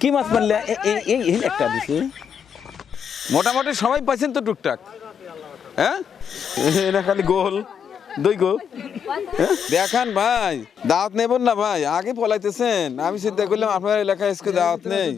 কি মাছ মারলে? এই এই একটা দিছে। মোটামুটি সবাই পাইছেন তো টুকটাক। হ্যাঁ? এটা খালি গোল, দুই গো হ্যাঁ? দেখান ভাই, দাওয়াত নেবেন না ভাই, আগে পলাইতেছেন। আমি চিন্তা করলাম আপনার এলাকায় আজকে দাওয়াত নেই।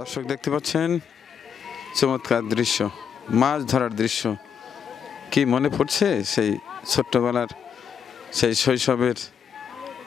দর্শক দেখতে পাচ্ছেন, চমৎকার দৃশ্য। মাছ ধরার দৃশ্য। কি মনে পড়ছে সেই ছোট্টবেলার সেই শৈশবের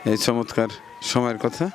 এই চমৎকার সময়ের কথা?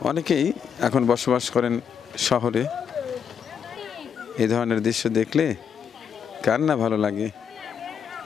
অনেকেই এখন বসবাস করেন শহরে। এই ধরনের দৃশ্য দেখলে কার না ভালো লাগে?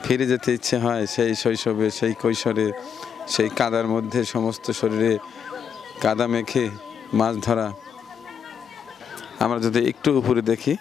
ফিরে যেতে ইচ্ছে হয় সেই শৈশবে, সেই কৈশোরে, সেই কাদার মধ্যে সমস্ত শরীরে কাদা মেখে মাছ ধরা। আমরা যদি একটু উপরে দেখি,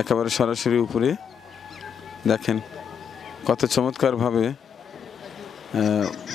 একেবারে সরাসরি উপরে, দেখেন কত চমৎকারভাবে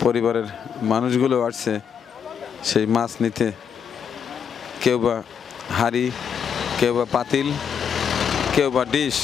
পরিবারের মানুষগুলো আসছে সেই মাছ নিতে। কেউ বা হাড়ি, কেউ বা পাতিল, কেউ বা ডিশ।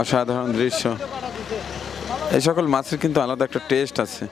অসাধারণ দৃশ্য। এই সকল মাছের কিন্তু আলাদা একটা টেস্ট আছে।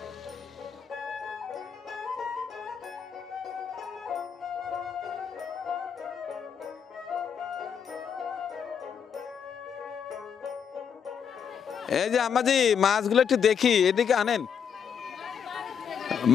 এই যে আমাজি মাছগুলো একটু দেখি এদিকে আনেন।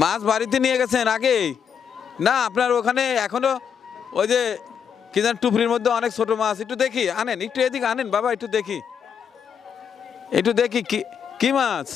মাছ বাড়িতে নিয়ে গেছেন আগে। না আপনার ওখানে এখনও ওই যে কি জান টুপরির মধ্যে অনেক ছোট মাছ একটু দেখি আনেন একটু এদিকে আনেন বাবা একটু দেখি। একটু দেখি কি কি মাছ?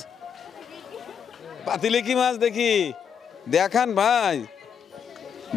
পাতিলে কি মাছ দেখি? দেখান ভাই।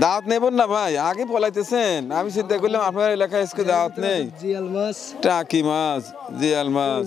দাওয়াত নেবেন না ভাই আগে পলাইতেছেন। আমি চিন্তা করলাম আপনার এলাকায় আজকে দাওয়াত নেই। জিয়াল মাছ। টাকি মাছ। জিয়াল মাছ।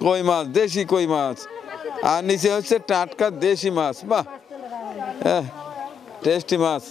কই মাছ? দেশি কই মাছ? আর নিচে হচ্ছে টাটকা দেশি মাছ। বাহ! টেস্টি মাছ।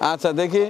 আচ্ছা দেখি।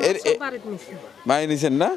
এর এ- নিছেন না?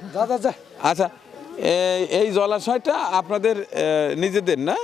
আচ্ছা এই এই জলাশয়টা আপনাদের নিজেদের না?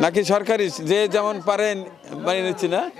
নাকি সরকারি? যে যেমন পারেন বানিয়ে নিচ্ছি না?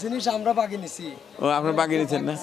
জিনিস আমরা বাকি নিছি। ও আপনার বাগিয়ে নিচ্ছেন না?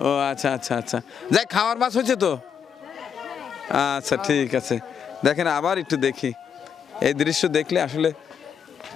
ও আচ্ছা আচ্ছা আচ্ছা। যাই খাওয়ার মাছ হচ্ছে তো? আচ্ছা ঠিক আছে। দেখেন, আবার একটু দেখি। এই দৃশ্য দেখলে আসলে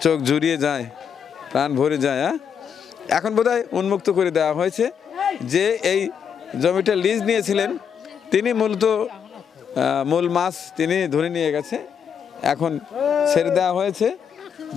চোখ জুড়িয়ে যায়, প্রাণ ভরে যায় হ্যাঁ? এখন বোধহয় উন্মুক্ত করে দেওয়া হয়েছে যে এই জমিটা লিজ নিয়েছিলেন। তিনি মূলত মূল মাছ তিনি ধরে নিয়ে গেছে। এখন ছেড়ে দেওয়া হয়েছে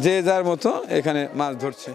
যে যার মতো এখানে মাছ ধরছে।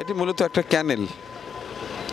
এটি মূলত একটা ক্যানেল।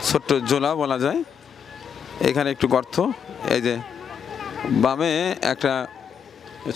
ছোট্ট জোলা বলা যায়। এখানে একটু গর্ত, এই যে বামে একটা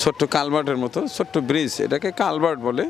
ছোট্ট কালভার্টের মতো, ছোট্ট ব্রিজ, এটাকে কালভার্ট বলে।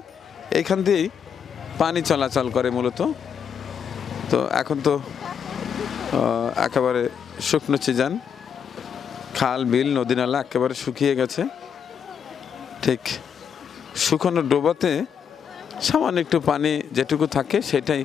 এইখান দিয়েই পানি চলাচল করে মূলত। তো এখন তো একেবারে শুকনো চিজান খাল, বিল, নদী, নালা একেবারে শুকিয়ে গেছে। ঠিক শুকনো ডোবাতে সামান্য একটু পানি যেটুকু থাকে, সেটাই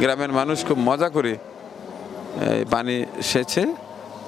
গ্রামের মানুষ খুব মজা করে পানি সেচে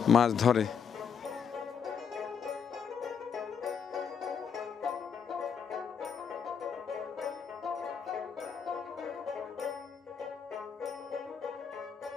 মাছ ধরে।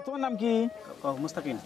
তোমার নাম কি? মুস্তাকিম।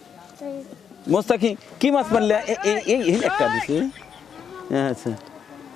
মোস্তাকি কি মাছ মারলে? এ- এই একটা দিছে আচ্ছা।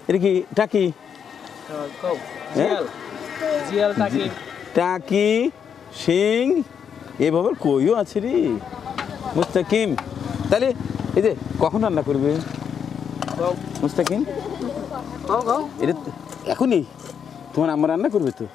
এটা কি টাকি? হ্যাঁ? টাকি শিং এভাবে কইও আছে রে। মুস্তাকিম। তাহলে এই যে কখন রান্না করবে? মুস্তাকিম। এটা তো- এখনই? তোমার আমার রান্না করবে তো?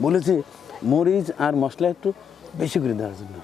বলেছে মরিচ আর মশলা একটু বেশি করে দেওয়ার জন্য।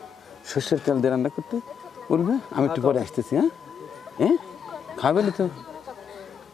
সর্ষের তেল দিয়ে রান্না করতে বলবে আমি একটু পরে আসতেছি হ্যাঁ? হ্যাঁ? খাবে তো?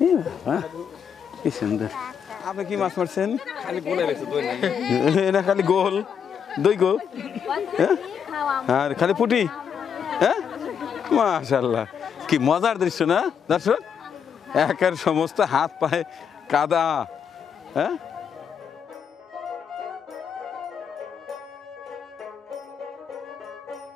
এ বাবা, কি সুন্দর। আপনি কি মাছ মারছেন? খালি গোল। দই গো? হ্যাঁ? আর খালি পুটি? হ্যাঁ? মাশাল্লাহ কি মজার দৃশ্য না? দর্শক একের সমস্ত হাত পায়ে কাদা। হ্যাঁ?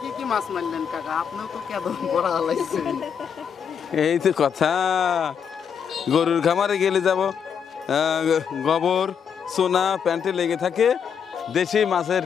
কি কি মাছ মারলেন কাকা? আপনিও তো কেদম করা লাগছে এই তো কথা। গরুর খামারে গেলে যাব। গোবর সোনা, প্যান্টে লেগে থাকে, দেশি মাছের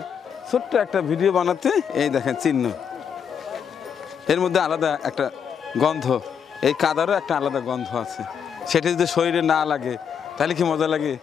ছোট্ট একটা ভিডিও বানাতে, এই দেখেন চিহ্ন। এর মধ্যে আলাদা একটা গন্ধ, এই কাদারও একটা আলাদা গন্ধ আছে। সেটা যদি শরীরে না লাগে, তাহলে কি মজা লাগে?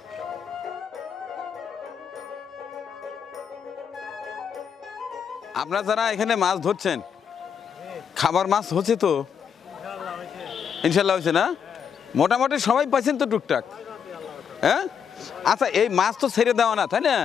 আপনারা যারা এখানে মাছ ধরছেন খাবার মাছ হচ্ছে তো? ইনশাল্লাহ হয়েছে না? মোটামুটি সবাই পাইছেন তো টুকটাক? হ্যাঁ? আচ্ছা এই মাছ তো ছেড়ে দেওয়া না, তাই না?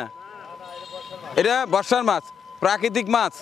এটা বর্ষার মাছ, প্রাকৃতিক মাছ।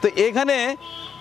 তো এখানে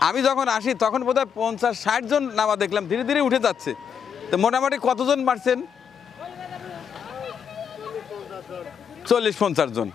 আমি যখন আসি, তখন বোধ হয় পঞ্চাশ, ষাট জন নামা দেখলাম, ধীরে ধীরে উঠে যাচ্ছে। তো মোটামুটি কতজন মারছেন চল্লিশ, পঞ্চাশ জন।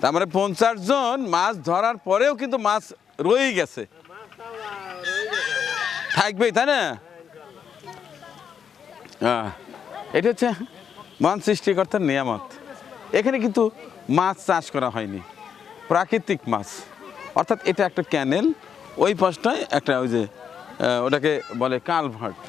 তার মানে পঞ্চাশ জন মাছ ধরার পরেও কিন্তু মাছ রয়েই গেছে। থাকবেই, তাই না? হ্যাঁ এটা হচ্ছে মহান সৃষ্টিকর্তার নিয়ামত। এখানে কিন্তু মাছ চাষ করা হয়নি। প্রাকৃতিক মাছ। অর্থাৎ এটা একটা ক্যানেল, ওই পাশটায় একটা ওই যে ওটাকে বলে কালভার্ট।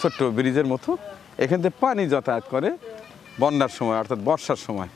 ছোট্ট ব্রিজের মতো। এখান থেকে পানি যাতায়াত করে বন্যার সময়, অর্থাৎ বর্ষার সময়।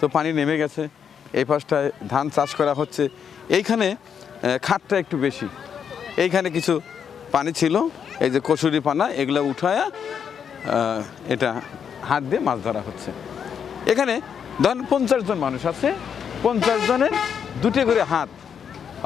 তো পানি নেমে গেছে। এই পাশটায় ধান চাষ করা হচ্ছে। এইখানে খাটটা একটু বেশি। এইখানে কিছু পানি ছিল। এই যে কসুরি পানা এগুলো উঠায়া এটা হাত দিয়ে মাছ ধরা হচ্ছে। এখানে ধরেন পঞ্চাশ জন মানুষ আছে, পঞ্চাশ জনের দুটি করে হাত,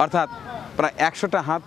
অর্থাৎ প্রায় একশোটা হাত।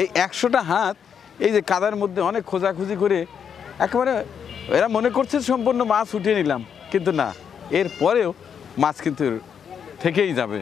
এই একশোটা হাত, এই যে কাদার মধ্যে অনেক খোঁজাখুঁজি করে একেবারে এরা মনে করছে সম্পূর্ণ মাছ উঠিয়ে নিলাম, কিন্তু না, এর পরেও মাছ কিন্তু থেকেই যাবে।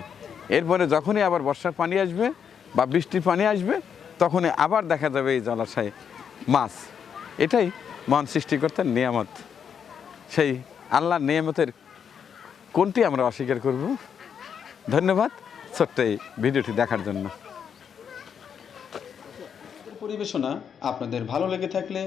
এরপরে যখনই আবার বর্ষার পানি আসবে বা বৃষ্টির পানি আসবে, তখনই আবার দেখা যাবে এই জলাশয়ে মাছ। এটাই মহান সৃষ্টিকর্তার নিয়ামত। সেই আল্লাহর নিয়ামতের কোনটি আমরা অস্বীকার করব? ধন্যবাদ ছোট্ট এই ভিডিওটি দেখার জন্য। পরিবেশনা আপনাদের ভালো লেগে থাকলে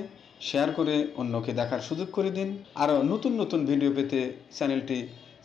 শেয়ার করে অন্যকে দেখার সুযোগ করে দিন। আরও নতুন নতুন ভিডিও পেতে চ্যানেলটি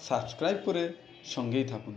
সাবস্ক্রাইব করে সঙ্গেই থাকুন।